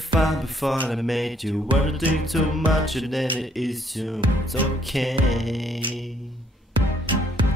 fine before I made you. Wanna think too much and then it is you. It's okay.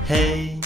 Hey,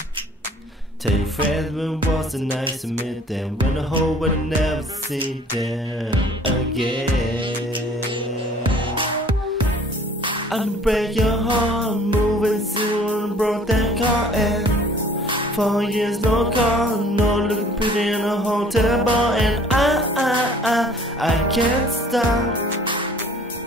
tell your friends when it wasn't nice to meet them. When I hope I never see them again. I'm break your heart, moving soon, broke that car and Four years no car, no looking pretty in a hotel bar And I, I, I, I can't stop.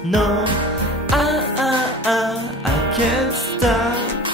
No, I, I, I, I can't stop.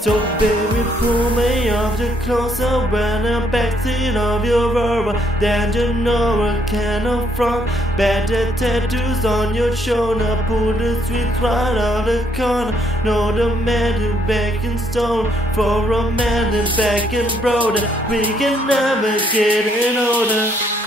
So baby pull me off the closer when the backseat of your Rover Then you know I can affront Better tattoos on your shoulder. Pull the sweet right out the corner. Know the man who back in stone. For a man in back and brother We can never get it older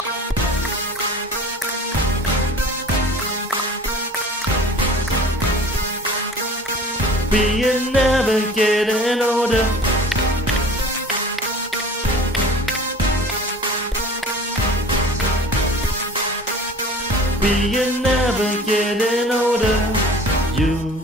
being never getting older. Being never getting older. You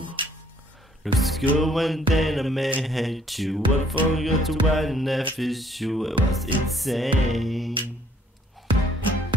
good when then I may hate you. What for you to write an F issue? It was insane.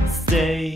Stay.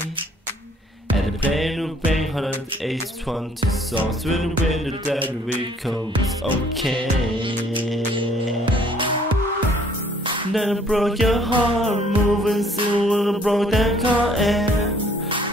The plane will bring 120 songs. With the wind that we was okay. Then I broke your heart, moving soon when I broke that car and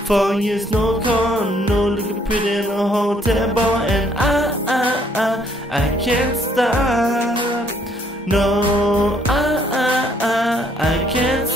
Four years no car, no looking pretty in a hotel bar. And I, I, I, I can't stop. No, I, I, I, I can't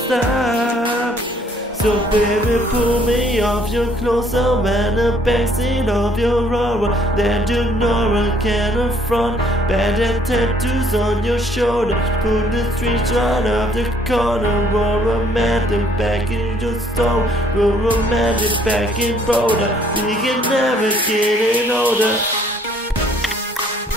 Baby pull me off your clothes when the backseat of your Rover Then you know I can affront Bad and tattoos on your shoulder. Pull the streets right off the corner Roll romantic back in your soul Roll romantic back in Boulder We can never get it older.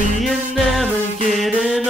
Being never getting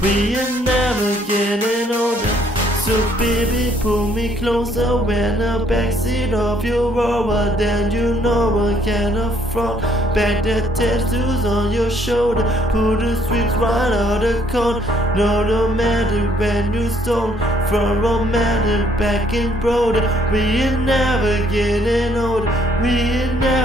We are never getting older. So baby, pull me closer when the backseat of your Rover. Then you know I can afford. Back the tattoos on your shoulder. pull the streets right out the corner. No, no matter when you stone. From romantic back in brother. We ain't never ain't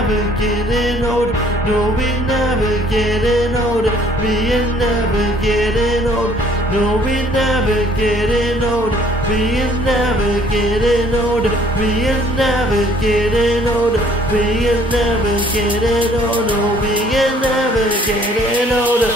never getting older. No, we never getting older. We ain't never getting older. No, we never getting older. We ain't never getting older. We ain't never getting older. We ain't never getting older. No, we ain't never getting older.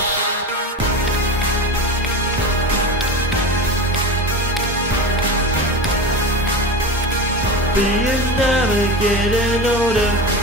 We ain't never getting older.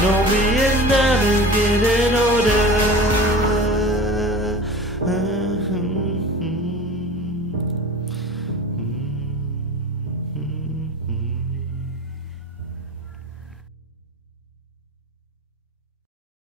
No, we ain't never getting older.